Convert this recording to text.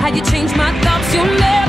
How you change my thoughts, you'll never